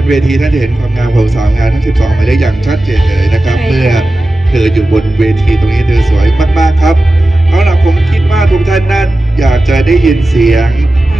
นเวทีท่านจะเห็นความงามของสาวงามทั้ง 12หมายเลขอย่างชัดเจนเลยนะครับใช่ค่ะเมื่อเธออยู่บนเวทีตรงนี้เธอสวยมากๆครับ เอาล่ะผมคิดว่าทุกท่านน่าอยากจะได้ยินเสียง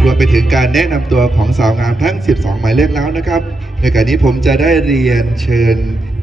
รวมไปถึงการแนะนำตัวของสาวงามทั้ง 12 หมายเลขแล้วนะครับ ในการนี้ผมจะได้เรียนเชิญ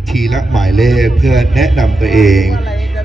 ทีละหมายเลขเพื่อแนะนำตัวเอง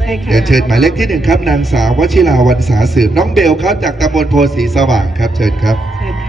ใช่ค่ะเรียนเชิญหมายเลขที่หนึ่งครับนางสาววชิราวันสาสืบน้องเบลครับจากตำบลโพสีสว่างครับเชิญครับเชิญค่ะ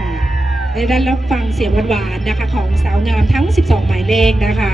ได้รับฟังเสียงหวานๆนะคะ ของสาวงามทั้ง 12 หมายเลขนะคะ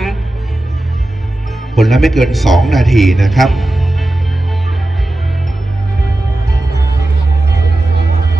ผลละไม่เกิน 2 นาทีนะครับ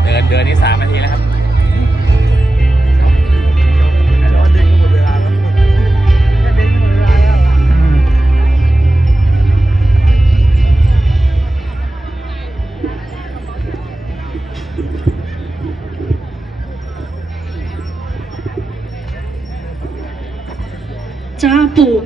เดินเดินนี่สามนาทีแล้วครับ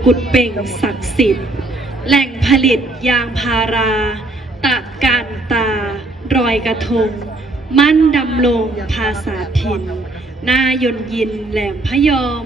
กุดเป่งศักดิ์สิทธิ์ แหล่งผลิตยางพารา ตะการตา รอยกระทง มั่นดำลงภาษาถิ่น นายนยินแหลมพยอม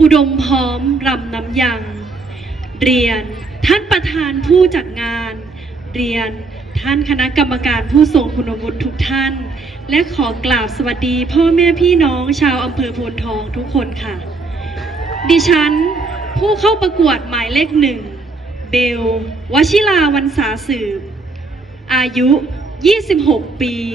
อุดมพร้อมรำน้ำยัง เรียนท่านประธานผู้จัดงาน เรียนท่านคณะกรรมการผู้ทรงคุณวุฒิทุกท่าน และขอกราบสวัสดีพ่อแม่พี่น้องชาวอำเภอโพนทองทุกคนค่ะ ดิฉัน ผู้เข้าประกวดหมายเลขหนึ่งเบลวชิราวันสาสืบ อายุ 26 ปี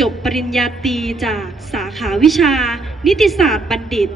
จบปริญญาตรีจากสาขาวิชา นิติศาสตร์บัณฑิต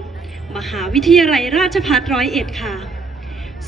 มหาวิทยาลัยราชภัฏร้อยเอ็ดค่ะ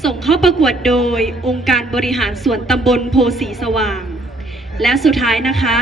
ส่งเข้าประกวดโดยองค์การบริหารส่วนตำบลโพสีสว่าง และสุดท้ายนะคะ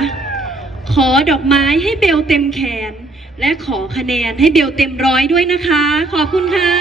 ขอดอกไม้ให้เบลเต็มแขน และขอคะแนนให้เบลเต็มร้อยด้วยนะคะ ขอบคุณค่ะ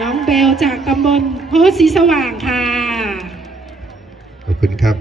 น้องเบลจากตำบลโพธิ์สีสว่างค่ะ ขอบคุณครับ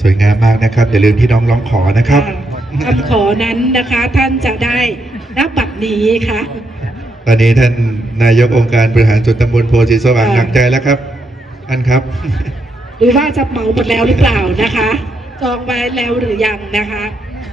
สวยงามมากนะครับ อย่าลืมที่น้องร้องขอนะครับคำขอนั้นนะคะท่านจะได้รับบัตรนี้ค่ะ ตอนนี้ท่านนายกองค์การบริหารส่วนตำบลโพสีสว่างค่ะหนักใจแล้วครับท่านครับ หรือว่าจะเหมาหมดแล้วหรือเปล่านะคะ จองไว้แล้วหรือยังนะคะ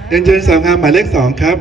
เรียนเชิญสาวงามหมายเลขสองครับ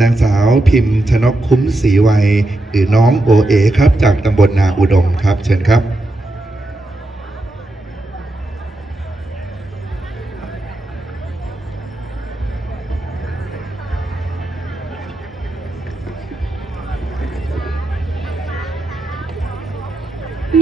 นางสาวพิมพ์ชนกคุ้มศรีวัยหรือน้องโอเอครับ จากตำบลนาอุดมครับ เชิญครับ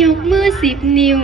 ยกมือสิบนิ้ว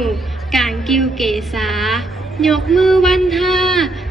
กางกิวเกษา ยกมือวันท่า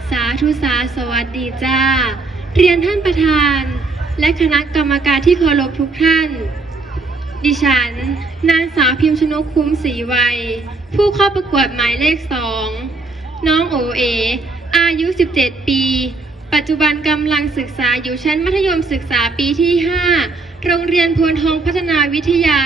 สาธุสาสวัสดีจ้า เรียนท่านประธาน และคณะกรรมการที่เคารพทุกท่าน ดิฉัน นางสาวพิมพ์ชนกคุ้มศรีวัย ผู้เข้าประกวดหมายเลขสองน้องโอเอ อายุ 17 ปี ปัจจุบันกำลังศึกษาอยู่ชั้นมัธยมศึกษาปีที่ 5 โรงเรียนพลทองพัฒนาวิทยา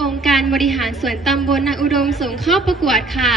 องค์การบริหารส่วนตำบลนาอุดมส่งเข้าประกวดค่ะ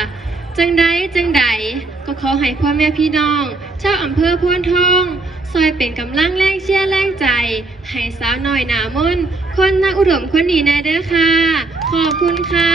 จังใดจังใดก็ขอให้พ่อแม่พี่น้องชาวอำเภอพวนทองซอยเป็นกำลังแรงเชียร์แรงใจ ให้สาวหน่อยหนามนคนนาอุดมคนนี้แน่เด้อค่ะ ขอบคุณค่ะ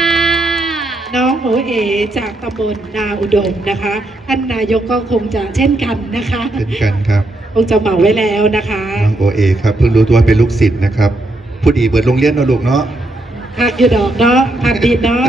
น้องโอเอจากตำบลนาอุดมนะคะท่านนายกก็คงจะเช่นกันนะคะเช่นกันครับ คงจะเหมาไว้แล้วนะคะน้องโอเอครับเพิ่งรู้ตัวเป็นลูกศิษย์นะครับ ผู้ดีเปิดโรงเรียนเนอะลูกเนาะหักอยู่ดอกเนาะหักดีเนาะ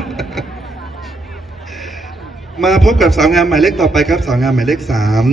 มาพบกับสาวงามหมายเลขต่อไปครับสาวงามหมายเลขสาม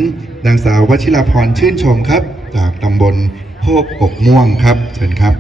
นางสาววชิราพรชื่นชมครับ จากตำบลโพกปกม่วงครับเชิญครับ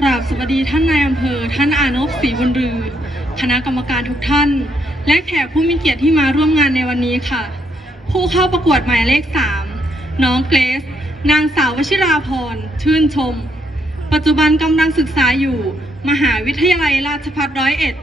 กราบสวัสดีท่านนายอำเภอ ท่านอานพศรีบุญรือ คณะกรรมการทุกท่าน และแขกผู้มีเกียรติที่มาร่วมงานในวันนี้ค่ะ ผู้เข้าประกวดหมายเลข 3 น้องเกรซนางสาววชิราพร ชื่นชม ปัจจุบันกำลังศึกษาอยู่ มหาวิทยาลัยราชภัฏร้อยเอ็ด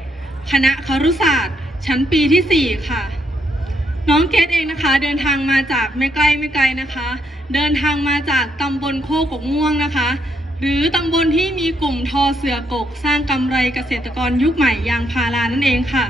คณะครุศาสตร์ ชั้นปีที่ 4 ค่ะ น้องเกดเองนะคะ เดินทางมาจากไม่ใกล้ไม่ไกลนะคะ เดินทางมาจากตำบลโคกกม่วงนะคะ หรือตำบลที่มีกลุ่มทอเสือกก สร้างกำไรเกษตรกรยุคใหม่ยางพารานั่นเองค่ะ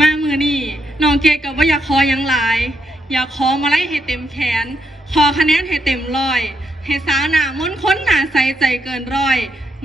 มามือนี่น้องเกดกับว่าอยากขอยังหลาย อยากขอมาไล่ให้เต็มแขน ขอคะแนนให้เต็มร้อยให้สาวหน้ามนต์ค้นหนาใสใจเกินร้อย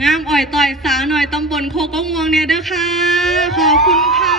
งามอ่อยต่อยสาวหน่อยตำบลโคกงวงเนี่ยเด้อค่ะ ขอบคุณค่ะ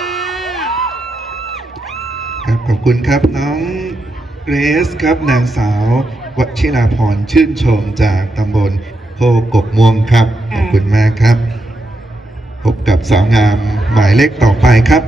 ครับขอบคุณครับน้องเกรซครับนางสาววชิราพรชื่นชมจากตำบลโพกกม่วงครับ ขอบคุณมากครับ พบกับสาวงามหมายเลขต่อไปครับ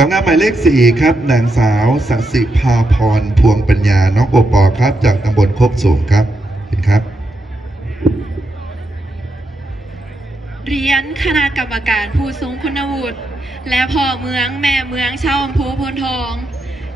สาวงามหมายเลขสี่ครับนางสาวสัสิภาพรพวงปัญญาน้องโอปอครับ จากตำบลโคกสูงครับเห็นครับเรียนคณะกรรมการผู้ทรงคุณวุฒิและพ่อเมืองแม่เมืองชาวอำเภอพนทอง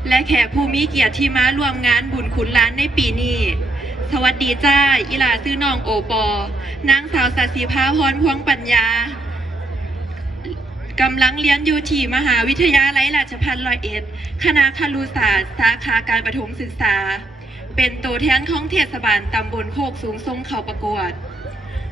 และแขกผู้มีเกียรติที่มาร่วมงานบุญขุนล้านในปีนี้ สวัสดีจ้าอีหลาซื้อน้องโอปอนางสาวสัสิภาพรพวงปัญญา กำลังเรียนอยู่ที่มหาวิทยาลัยราชภัฏร้อยเอ็ด คณะครุศาสตร์ สาขาการประถมศึกษา เป็นตัวแทนของเทศบาลตำบลโคกสูงทรงเขาประกวด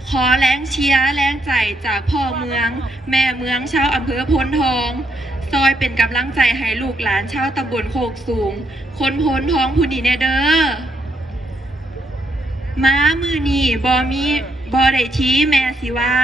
ขอแรงเชียร์แรงใจจากพ่อเมือง แม่เมืองชาวอำเภอพนทอง ซอยเป็นกำลังใจให้ลูกหลานชาวตำบลโคกสูง คนพนทองผู้นี้แน่เด้อม้ามือนีบอมีบอได้ทีแม่สิว่า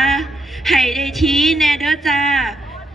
ให้ได้ทีแน่เด้อจ้า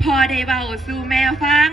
พอได้เบาสู่แม่ฟัง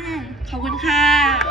ขอบคุณค่ะ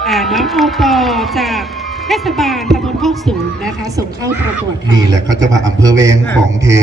อ่าน้องโอปอจากเทศบาลตำบลโคกสูงนะคะ ส่งเข้าประกวดค่ะนี่แหละเขาจะมาอำเภอแวงของแท้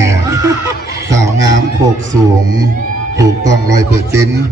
สาวงามโคกสูงถูกต้องร้อยเปอร์เซ็นต์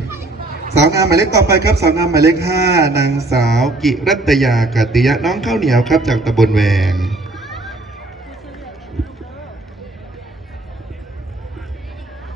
สาวงามหมายเลขต่อไปครับ สาวงามหมายเลขห้านางสาวกิรัตยากติยะน้องข้าวเหนียวครับ จากตำบลแวง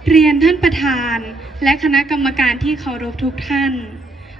เรียนท่านประธาน และคณะกรรมการที่เคารพทุกท่าน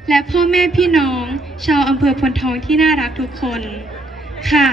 และพ่อแม่พี่น้อง ชาวอำเภอพลทองที่น่ารักทุกคน ค่ะ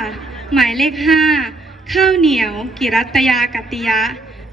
หมายเลข 5 ข้าวเหนียว กิรัตยากัติยะ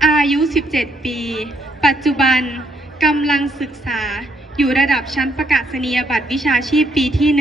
อายุ 17 ปี ปัจจุบันกำลังศึกษาอยู่ระดับชั้นประกาศนียบัตรวิชาชีพปีที่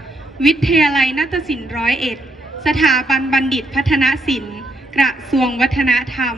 1 วิทยาลัยนาฏศิลป์ร้อยเอ็ด สถาบันบัณฑิตพัฒนศิลป์ กระทรวงวัฒนธรรม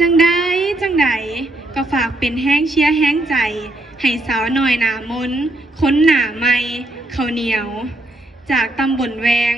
จังได้จังได ก็ฝากเป็นแห้งเชียร์แห้งใจ ให้สาวหน่อยหนามนค้นหนาไม่ข้าวเหนียว จากตำบลแวง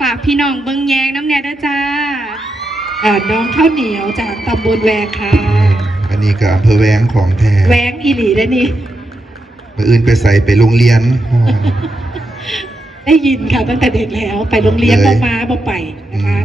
ฝากพี่น้องเบิงแยงน้ำแน่เด้อจ้าอ่าน้องข้าวเหนียวจากตำบลแวงค่ะ อันนี้ก็อำเภอแวงของแท้แวงอีหลีได้นี่มืออื่นไปใส่ไปโรงเรียนอ๋อได้ยินค่ะตั้งแต่เด็กแล้วไปโรงเรียนเลยมามาบ่ไปนะคะ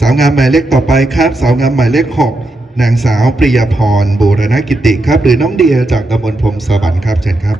สาวงามหมายเลขต่อไปครับ สาวงามหมายเลขหก นางสาวปริยพรบูรณกิติครับ หรือน้องเดียจากตำบลพรมสวรรค์ครับเชิญครับ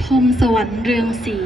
พรมสวรรค์เรืองสี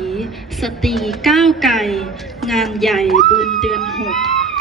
สตรีก้าวไก่ งานใหญ่บุญเดือนหก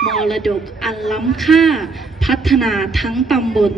มรดกอันล้ำค่า พัฒนาทั้งตำบล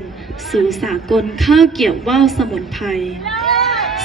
สู่สากลข้าวเกี่ยวว่าวสมุนไพร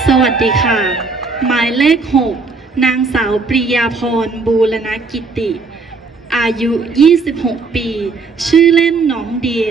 สวัสดีค่ะ หมายเลขหกนางสาวปริยาพรบูรณกิติ อายุ 26 ปี ชื่อเล่นน้องเดีย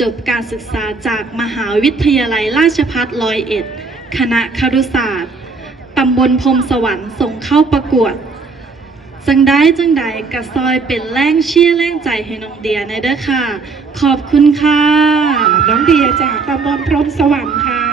จบการศึกษาจากมหาวิทยาลัยราชภัฏร้อยเอ็ด คณะครุศาสตร์ ตำบลพรมสวรรค์ส่งเข้าประกวด จังได้จังใดกระซอยเป็นแรงเชียร์แรงใจให้น้องเดียในเด้อค่ะ ขอบคุณค่ะ น้องเดียจากตำบลพรมสวรรค์ค่ะ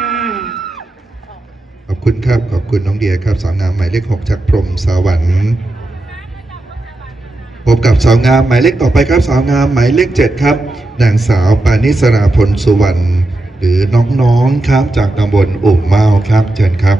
คุณครับ ขอบคุณน้องเดียครับ สาวงามหมายเลขหกจากพรมสวรรค์พบกับสาวงามหมายเลขต่อไปครับ สาวงามหมายเลขเจ็ดครับนางสาวปานิสราพลสุวรรณหรือน้องๆครับจากตำบลอุ่มเมาครับเชิญครับ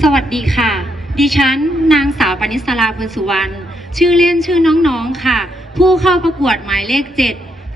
สวัสดีค่ะ ดิฉัน นางสาวปณิสราพลสุวรรณ ชื่อเล่นชื่อน้องๆ ค่ะ ผู้เข้าประกวดหมายเลขเ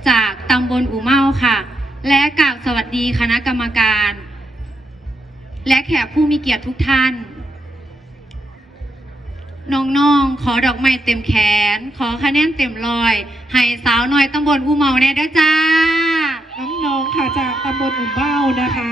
จากตำบลอู่เมาค่ะ และกล่าวสวัสดีคณะกรรมการ และแขกผู้มีเกียรติทุกท่าน น้องๆ ขอดอกไม้เต็มแขน ขอคะแนนเต็มรอย ให้สาวน้อยตำบลอู่เมาแน่ด้จ้า น้องๆค่ะจากตำบลอุ่มเบ้านะคะ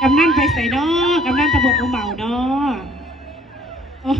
กำนันไปใส่นอกำนันตำบลอุ่มเบ้าเนาะโอ้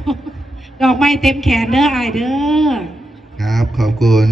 ดอกไม้เต็มแขนเด้ออายเด้อ ขอบคุณ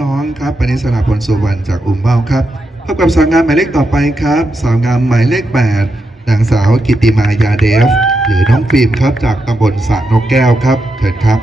น้องๆครับปณิสราพลสุวรรณจากอุ่มเบ้าครับพบกับสาวงามหมายเลขต่อไปครับ สาวงามหมายเลขแปดนางสาวกิติมายาเดฟ หรือน้องฟิล์มครับจากตำบลสระนกแก้วครับเชิญครับ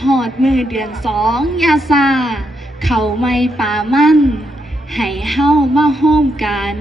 หอดมือเดือนสองยาซาเขาไม่ป่ามั่นให้เฮ้ามาห้อมกัน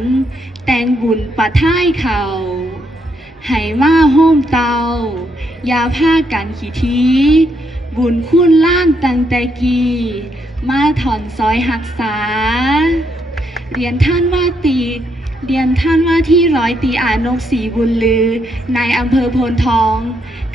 แต่งบุญปะท้ายเขา ให้มาห้อมเตา ยาผ้ากันขีที บุญคุณล้านตังแต่กี มาถอนซอยหักษา เรียนท่านว่าตีเรียนท่านว่าที่ร้อยตีอานกศรีบุญลือในอำเภอโพนทอง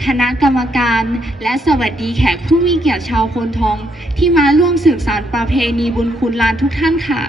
คณะกรรมการและสวัสดีแขกผู้มีเกียรติชาวโพนทอง ที่มาร่วมสืบสานประเพณีบุญคุณลานทุกท่านค่ะ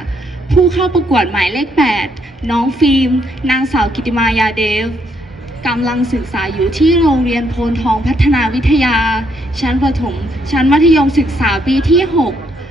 ผู้เข้าประกวดหมายเลข 8 น้องฟิล์ม นางสาวกิติมายาเดฟ กำลังศึกษาอยู่ที่โรงเรียนโพนทองพัฒนาวิทยา ชั้นประถม ชั้นมัธยมศึกษาปีที่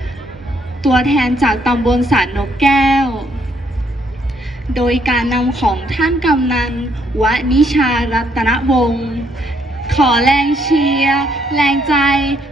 6 ตัวแทนจากตำบลสานนกแก้ว โดยการนำของท่านกำนันวนิชารัตนวงศ์ขอแรงเชียร์ แรงใจ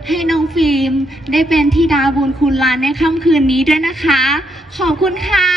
ให้น้องฟิล์ม ได้เป็นที่ดาบุญคุณลานในค่ำคืนนี้ด้วยนะคะ ขอบคุณค่ะ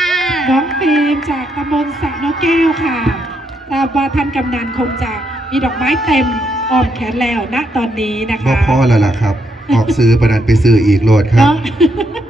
น้องฟิล์มจากตำบลสระนกแก้วค่ะ ทราบว่าท่านกำนันคงจะมีดอกไม้เต็มอ้อมแขนแล้วณตอนนี้นะพ่อคะ พ่อแล้วล่ะครับ ออกซื้อประดันไปซื้ออีกโหลดครับเนาะ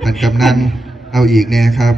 ท่านกำนันเอาอีกแน่ครับ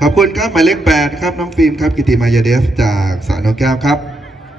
ขอบคุณครับหมายเลข8ครับน้องฟิล์มครับกิติมายาเดฟจากสระนกแก้วครับ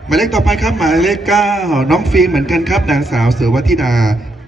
หมายเลขต่อไปครับหมายเลข9น้องฟิล์มเหมือนกันครับนางสาวเสือวัธิดา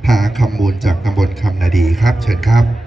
ผาคำมูลจากตำบลคำนาดีครับ เชิญครับ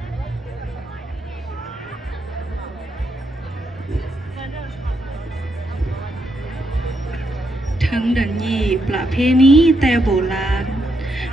ทั้งดันยีประเพณีแต่โบราณ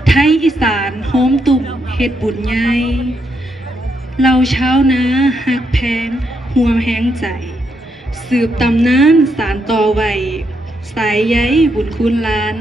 ไทยอีสานโฮมตุ่มเฮ็ดบุญใหญ่เราเช้านาหักแพงหัวแห้งใจ สืบตำนานสารต่อไว้สายใยบุญคุณลาน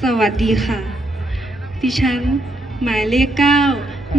สวัสดีค่ะ ดิฉัน หมายเลขเก้า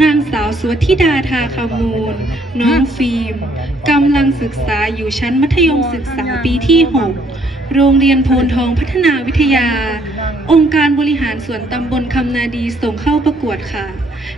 นางสาวสวธิดาทาคำมูล น้องฟิล์มกำลังศึกษาอยู่ชั้นมัธยมศึกษาปีที่ 6 โรงเรียนโพนทองพัฒนาวิทยา องค์การบริหารส่วนตำบลคำนาดีส่งเข้าประกวดค่ะ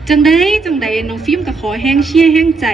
จังได้จังใดน้องฟิล์มก็ขอแห้งเชียร์แห้งใจ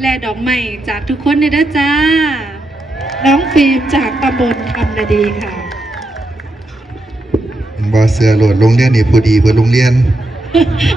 และดอกไม้จากทุกคนในเด้อจ้า น้องฟิล์มจากตำบลคำนาดีค่ะบอเสือโหลดโรงเรียนนี่พอดีเบอร์โรงเรียน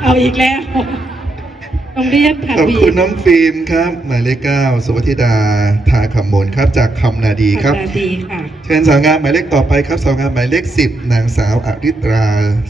เอาอีกแล้ว โรงเรียนผัดขอบวีคุณน้องฟิล์มครับ หมายเลข9สุวธิดาทาคำมูลครับ จากคำนาดีครับคำนาดีค่ะ เชิญสาวงามหมายเลขต่อไปครับสาวงามหมายเลข 10 นางสาวอริตรา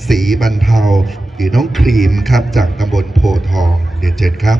ศรีบรรเทา หรือน้องครีมครับ จากตำบลโพธิ์ทองเรียนเชิญครับ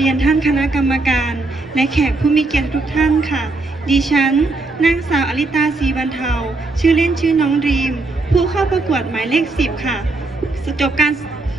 รียนท่านคณะกรรมการ และแขกผู้มีเกียรติทุกท่านค่ะ ดิฉันนางสาวอลิตาศรีบรรเทา ชื่อเล่นชื่อน้องดีม ผู้เข้าประกวดหมายเลข10ค่ะจบการ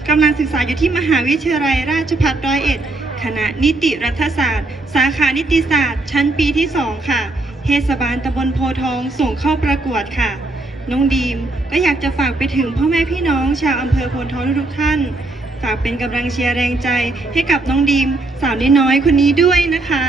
กำลังศึกษาอยู่ที่มหาวิทยาลัยราชภัฏร้อยเอ็ดคณะนิติรัฐศาสตร์ สาขานิติศาสตร์ ชั้นปีที่2ค่ะเทศบาลตำบลโพทองส่งเข้าประกวดค่ะ น้องดีมก็อยากจะฝากไปถึงพ่อแม่พี่น้องชาวอำเภอโพทองทุกท่าน ฝากเป็นกำลังเชียร์แรงใจให้กับน้องดีมสาวน้อยๆคนนี้ด้วยนะคะ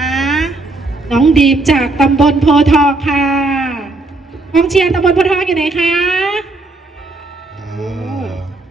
น้องดีมจากตำบลโพธิ์ทองค่ะกองเชียร์ตำบลโพธิ์ทองอยู่ไหนคะ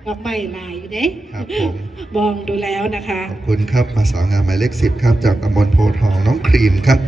ดอกไม้ลายอยู่เด้ครับผมมองดูแล้วนะคะ ขอบคุณครับมาสาวงามหมายเลข10ครับ จากตำบลโพธิ์ทองน้องครีมครับ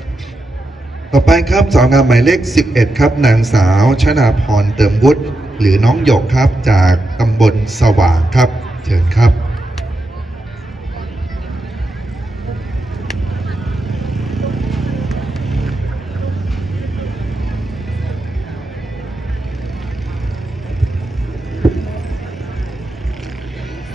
ต่อไปครับสาวงามหมายเลข 11 ครับ นางสาวชนาพรเติมวุฒิหรือน้องหยกครับจากตำบลสว่างครับ เชิญครับ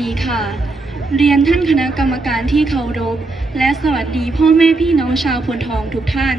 ดีค่ะ เรียนท่านคณะกรรมการที่เคารพ และสวัสดีพ่อแม่พี่น้องชาวพลทองทุกท่าน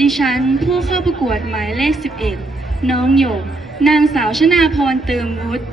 ดิฉันผู้เข้าประกวดหมายเลข 11 น้องหยก นางสาวชนาพรเติมวุฒิ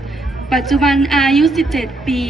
ปัจจุบันอายุ 17 ปี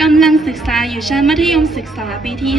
กำลังศึกษาอยู่ชั้นมัธยมศึกษาปีที่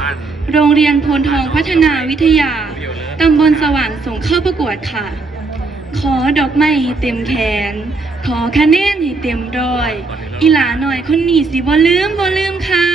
5 โรงเรียนพลทองพัฒนาวิทยาตำบลสว่างส่งเข้าประกวดค่ะ ขอดอกไม้ให้เต็มแขน ขอคะแนนให้เต็มร้อย อีหลาหน่อยคนนี้สิบ่ลืมบ่ลืมค่ะ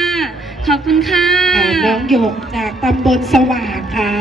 ขอบคุณค่ะ อ่าน้องหยกจากตำบลสว่างค่ะ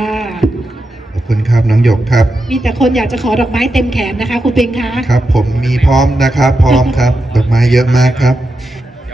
ขอบอบคุณครับน้องหยกครับ มีแต่คนอยากจะขอดอกไม้เต็มแขนนะคะคุณปิงคะครับ ผมมีพร้อมนะครับ พร้อมครับ ดอกไม้เยอะมากครับ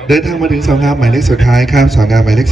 เดินทางมาถึงสาวงามหมายเลขสุดท้ายครับสาวงามหมายเลข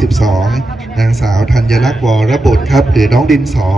12 นางสาวธัญลักษณ์วรบุตรครับ หรือน้องดินสอ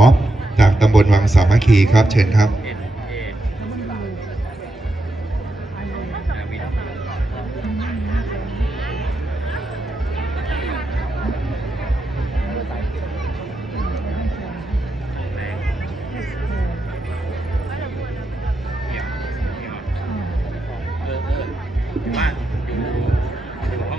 จากตำบลวังสามัคคีครับ เชิญครับ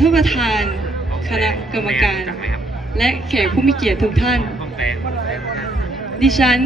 ท่านประธานคณะกรรมการ และแขกผู้มีเกียรติทุกท่าน ดิฉัน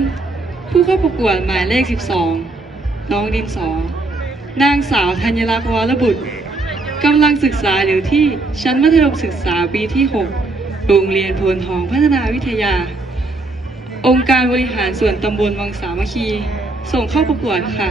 ผู้เข้าประกวดหมายเลข 12 น้องดินสอ นางสาวธัญลักษณ์วรบุตรกำลังศึกษาอยู่ที่ชั้นมัธยมศึกษาปีที่ 6 โรงเรียนโพนทองพัฒนาวิทยา องค์การบริหารส่วนตำบลวังสามัคคี ส่งเข้าประกวดค่ะ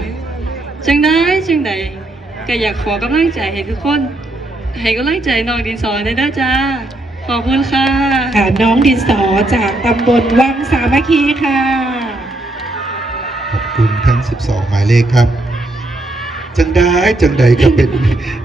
จังได้จังใดก็อยากขอกำลังใจให้ทุกคน ให้กำลังใจน้องดินสอได้เด้อจ้า ขอบคุณค่ะ ค่ะน้องดินสอจากตำบลวังสามัคคีค่ะ ขอบคุณทั้ง 12 หมายเลขครับ จังได้จังใดก็เป็น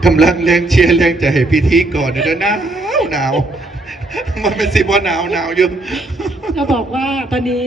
กำลังแรงเชียร์แรงใจให้พิธีก่อนเดี๋ยวหนาวหนาวมันเป็นสิบว่าหนาวหนาวอยู่ก็บอกว่าตอนนี้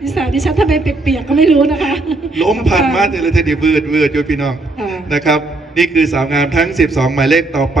ดิฉันดิฉันทำไมเปียกๆก็ไม่รู้นะคะ ล้มพันมาแต่ละทีเดียวเบืดเบืดอยู่พี่น้องค่ะ นะครับ นี่คือสาวงามทั้ง 12 หมายเลขต่อไป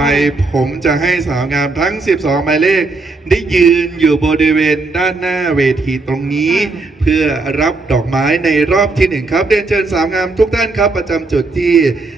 ผมจะให้สาวงามทั้ง 12 หมายเลข ได้ยืนอยู่บริเวณด้านหน้าเวทีตรงนี้ เพื่อรับดอกไม้ในรอบที่หนึ่งครับเรียนเชิญสาวงามทุกท่านครับ ประจำจุดที่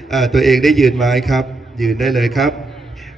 เอ่อตัวเองได้ยืนไว้ครับ ยืนได้เลยครับ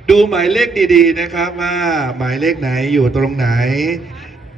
ดูหมายเลขดีๆนะครับว่าหมายเลขไหนอยู่ตรงไหน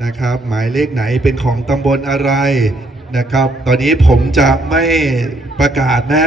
นะครับหมายเลขไหนเป็นของตำบลอะไร นะครับ ตอนนี้ผมจะไม่ประกาศนะ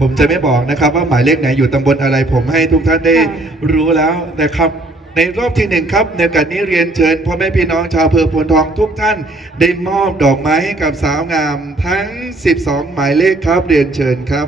ผมจะไม่บอกนะครับ ว่าหมายเลขไหนอยู่ตำบลอะไร ผมให้ทุกท่านได้ค่ะรู้แล้วนะครับ ในรอบที่หนึ่งครับในโอกาสนี้เรียนเชิญพ่อแม่พี่น้องชาวอำเภอโพนทองทุกท่านได้มอบดอกไม้ให้กับสาวงามทั้ง 12 หมายเลขครับ เรียนเชิญครับ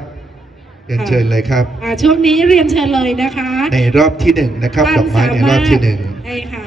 เรียนเชิญเลยครับ อ่าช่วงนี้เรียนเชิญเลยนะคะในรอบที่หนึ่งนะครับ ดอกไม้ในรอบที่หนึ่ง ใช่ค่ะ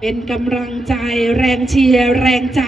เป็นกำลังใจแรงเชียร์แรงใจ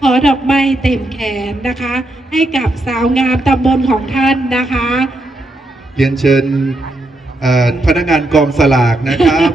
ขอดอกไม้เต็มแขนนะคะ ให้กับสาวงามตำบลของท่านนะคะเรียนเชิญเอ่อพนักงานกองสลากนะครับ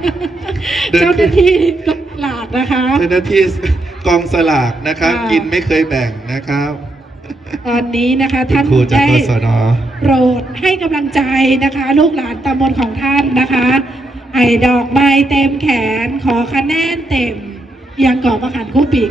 เดินเจ้าหน้าที่กหลาดนะคะ เจ้าหน้าที่กองสลากนะครับค่ะกินไม่เคยแบ่งนะครับ ตอนนี้นะคะคุณท่านครูจากได้กศนโปรดให้กำลังใจนะคะ ลูกหลานตำบลของท่านนะคะ ไอ้ดอกไม้เต็มแขนขอคะแนนเต็ม ยังกอบประหารคู่ปิ่ง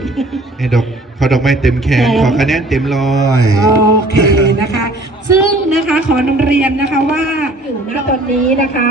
ให้ดอกขอดอกไม้เต็มแขนแขน ขอคะแนนเต็มร้อย โอเคนะคะ ซึ่งนะคะขอนำเรียนนะคะว่าถึงณตอนนี้นะคะ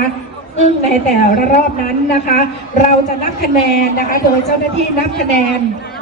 ซึ่งในแต่ละรอบนั้นนะคะ เราจะนับคะแนนนะคะ โดยเจ้าหน้าที่นับคะแนน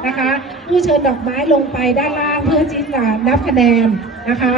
นะคะ ผู้เชิญดอกไม้ลงไปด้านล่างเพื่อที่จะนับคะแนนนะคะ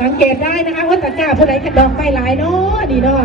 สังเกตได้นะคะว่าตะกร้าผู้ใดดอกไม้หลายเนาะนี่เนาะ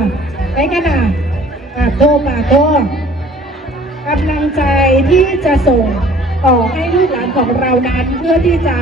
ไหนกันอะปาโตปาโต กำลังใจที่จะส่งต่อให้ลูกหลานของเรานั้นเพื่อที่จะ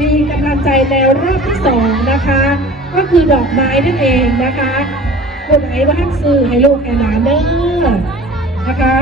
มีกำลังใจในรอบที่สองนะคะ ก็คือดอกไม้นั่นเองนะคะคนไหนว่าท่านซื้อให้ลูกแอนหลานเด้อนะคะ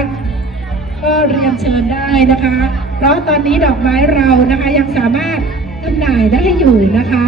ก็เรียนเชิญได้นะคะเพราะตอนนี้ดอกไม้เรานะคะยังสามารถจำหน่ายได้อยู่นะคะ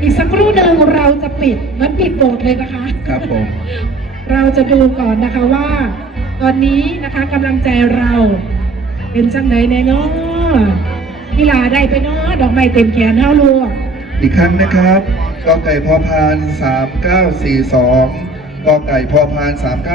อีกสักครู่หนึ่งเราจะปิดเหมันปิดโบสถ์เลยนะคะ ครับผม เราจะดูก่อนนะคะว่า ตอนนี้นะคะกำลังใจเราเป็นจังไหนแน่เนาะกีฬาได้ไปเนาะดอกไม้เต็มแขนเท่าลูกอีกครั้งนะครับกอไก่พอพาน3942กอไก่พอพาน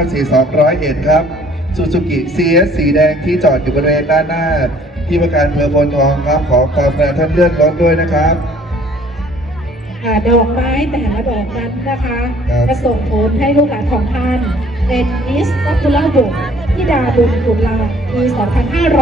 3942ร้อยเอ็ดครับซูซูกิเซียสีแดงที่จอดอยู่บริเวณด้านหน้า ที่ประการอำเภอโพนทองครับ ขอความกรุณาท่านเลื่อนรถด้วยนะครับอ่าดอกไม้แต่ละดอกนั้นนะคะครับจะส่งผลให้ลูกหลานของท่าน เป็นมิสปัตุล่าบุกที่ดาบุญกุลาปี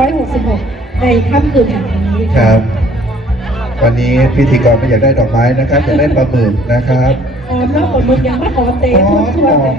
2566 ในค่ำคืนแห่งนี้ครับ วันนี้พิธีกรไม่อยากได้ดอกไม้นะครับอยากได้ปลาหมึกนะครับหอมแล้วขนมึงยังไม่หอมเตะหอทุกมทหวนอเลมย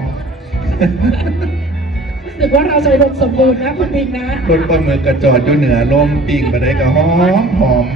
รู้สึกว่าเราจะรมสมบูรณ์นะคุณบิงนะรถปลาหมึกกระจอดอยู่เหนือลมปิ่งมาได้ก็หอมหอม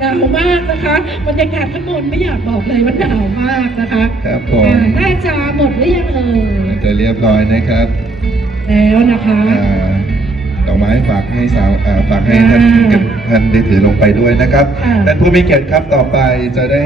หนาวมากนะคะบรรยากาศข้างบนไม่อยากบอกเลยว่าหนาวมากนะคะครับผม อ่าน่าจะหมดหรือยังเอ่ยจะเรียบร้อยนะครับแล้วนะคะ อ่าดอกไม้ฝากให้สาวอ่าฝากให้ท่านอ่าเก็บท่านได้ถือลงไปด้วยนะครับค่ะ ท่านผู้มีเกียรติครับต่อไปจะได้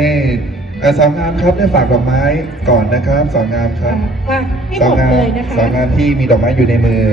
อ่าสาวงามครับได้ฝากดอกไม้ก่อนนะครับสาวงามครับ อะให้สาหวมดงามเลยนะคะ สาวงามที่มีดอกไม้อยู่ในมือ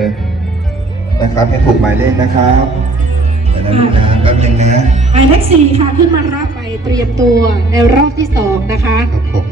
นะครับให้ถูกหมายเลขนะครับ แต่นั้นนะแป๊บนึงนะหมายเลขสี่ค่ะขึ้นมารับไปเตรียมตัวในรอบที่สองนะคะครับผม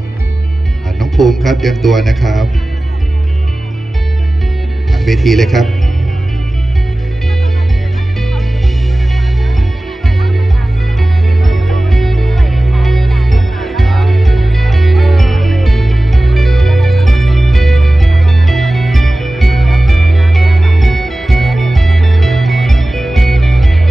อ่าน้องภูมิครับเตรียมตัวนะครับหลังเวทีเลยครับ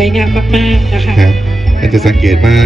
วยงามมากๆนะคะครับก็จะสังเกตว่า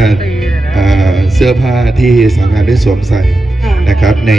อ่าเสื้อผ้าที่สาวงามได้สวมใส่ค่ะนะครับ ใน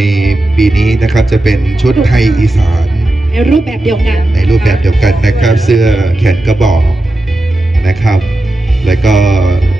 ปีนี้นะครับจะเป็นชุดไทยอีสาน ในรูปแบบเดียวกัน ในรูปแบบเดียวกันนะครับ เสื้อแขนกระบอกนะครับ แล้วก็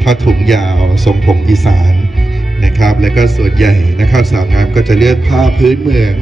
ผ้าถุงยาวทรงผมอีสานนะครับ แล้วก็ส่วนใหญ่นะครับสาวงามก็จะเลือกผ้าพื้นเมือง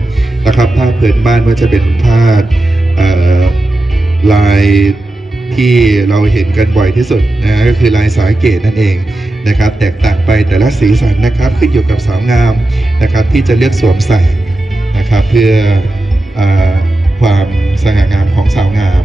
นะครับ ผ้าพื้นบ้านว่าจะเป็นผ้าเอ่อลาย ที่เราเห็นกันบ่อยที่สุดนะก็คือลายสายเกตนั่นเองนะครับแตกต่างไปแต่ละสีสันนะครับขึ้นอยู่กับสาวงามนะครับที่จะเลือกสวมใส่นะครับเพื่ออความสง่างามของสาวงาม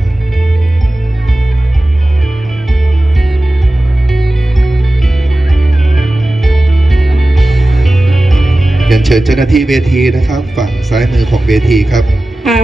เรียนเชิญเจ้าหน้าที่เวทีนะครับ ฝั่งซ้ายมือของเวทีครับค่ะ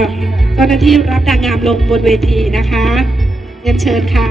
เจ้าหน้าที่รับนางงามลงบนเวทีนะคะ เรียนเชิญค่ะ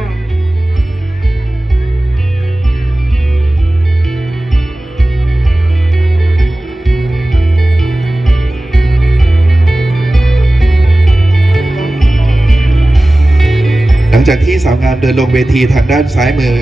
หลังจากที่สาวงามเดินลงเวทีทางด้านซ้ายมือ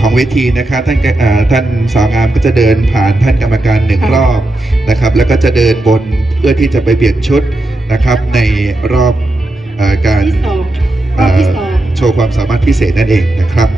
ของเวทีนะครับท่านแกอ่าท่านสาวงามก็จะเดินผ่านท่านกรรมการหนึ่งค่ะรอบนะครับ แล้วก็จะเดินบนเพื่อที่จะไปเปลี่ยนชุดนะครับในรอบเออการที่สองรเอ่อบอที่สอง โชว์ความสามารถพิเศษนั่นเองนะครับ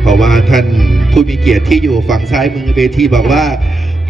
เพราะว่าท่านผู้มีเกียรติที่อยู่ฝั่งซ้ายมือเวทีบอกว่า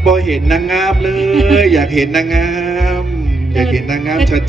พอเห็นนางงามเลย อยากเห็นนางงามอยากเห็นนางงามชัด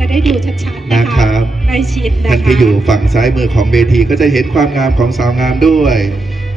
จะได้ดูชัดๆนะนะครัคะบใกล้ชิดๆนะคะท่านที่อยู่ฝั่งซ้ายมือของเวทีก็จะเห็นความงามของสาวงามด้วย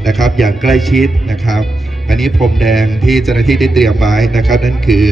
นะครับ อย่างใกล้ชิดนะครับ อันนี้พรมแดงที่เจ้าหน้าที่ได้เตรียมไว้นะครับ นั่นคือ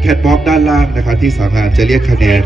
แคทวอล์กด้านล่างนะครับ ที่สาวงามจะเรียกคะแนน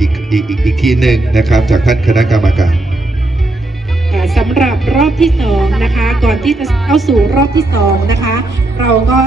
อีกอีกอีกอีกทีหนึ่งนะครับ จากท่านคณะกรรมการสำหรับรอบที่สองนะคะ ก่อนที่จะเข้าสู่รอบที่สองนะคะ เราก็